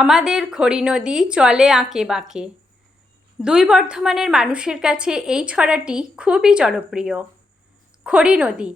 আমাদের খড়ি নদী চলে আঁকে বাঁকে। দুই বর্ধমানের মানুষের কাছে এই ছড়াটি খুবই জনপ্রিয়। খড়ি নদী,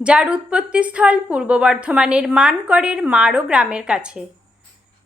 যার উৎপত্তিস্থল পূর্ব বর্ধমানের মানকরের মারো গ্রামের কাছে।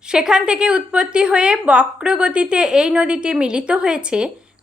সেখান থেকে উৎপত্তি হয়ে বক্রগতিতে এই নদীটি মিলিত হয়েছে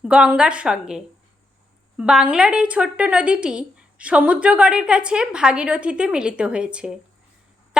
গঙ্গার সঙ্গে। বাংলার এই ছোট্ট নদীটি সমুদ্রগড়ের কাছে ভাগীরথীতে মিলিত হয়েছে।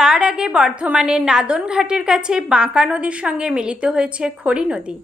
তার আগে বর্ধমানের নাদনঘাটের কাছে বাঁকা নদীর সঙ্গে মিলিত হয়েছে খড়ি নদী।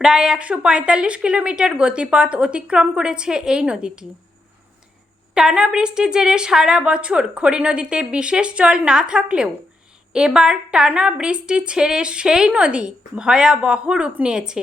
প্রায় একশো পঁয়তাল্লিশ কিলোমিটার গতিপথ অতিক্রম করেছে এই নদীটি। টানা বৃষ্টির জেরে সারা বছর খড়ি নদীতে বিশেষ জল না থাকলেও এবার টানা বৃষ্টি ছেড়ে সেই নদী ভয়াবহ রূপ নিয়েছে।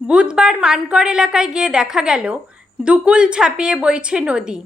বুধবার মানকর এলাকায় গিয়ে দেখা গেল, দুকুল ছাপিয়ে বইছে নদী।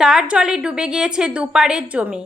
তার জলে ডুবে গিয়েছে দুপারের জমি।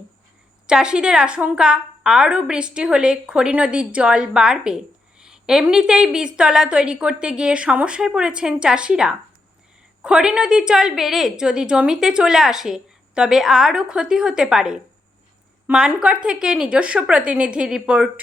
চাষিদের আশঙ্কা, আরও বৃষ্টি হলে খড়ি নদীর জল বাড়বে। এমনিতেই বীজতলা তৈরি করতে গিয়ে সমস্যায় পড়েছেন চাষিরা। খড়ি নদীর জল বেড়ে যদি জমিতে চলে আসে, তবে আরও ক্ষতি হতে পারে। মানকর থেকে নিজস্ব প্রতিনিধি রিপোর্ট,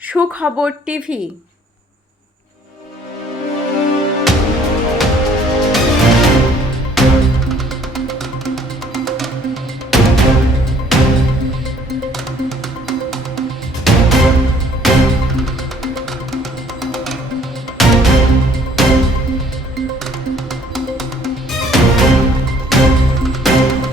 সুখবর টিভি।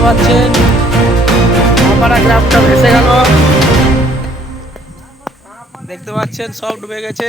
দেখতে পাচ্ছেন আমারা গ্রামটা ভেসে গেল। দেখতে পাচ্ছেন সব ডুবে গেছে।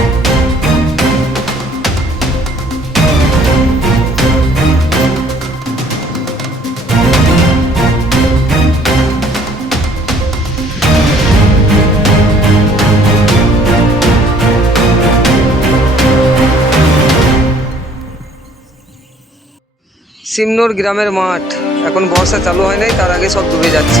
সিমনোর গ্রামের মাঠ। এখন বর্ষা চালু হয় নাই তার আগে সব ডুবে যাচ্ছে।